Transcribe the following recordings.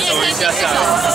手一下下。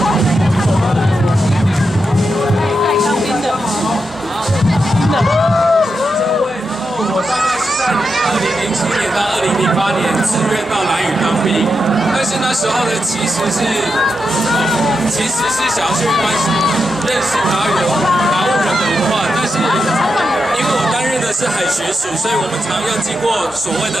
所以我们常要经过所谓的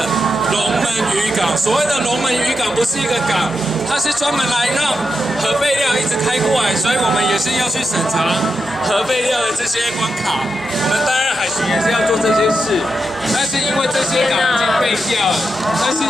龙门渔港。所谓的龙门渔港不是一个港，它是专门来让核废料一直开过来，所以我们也是要去审查核废料的这些关卡。我们担任海巡也是要做这些事，但是因为这些港已经废掉了，但是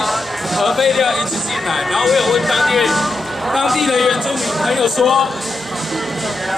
核废料一直进来，然后我有问当地当地的原住民朋友说，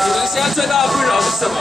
你们现在最大的困扰是什么？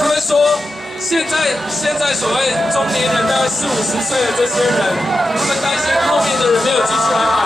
他们说，现在现在所谓中年人，大概四五十岁的这些人，他们担心后面的人没有继续来买。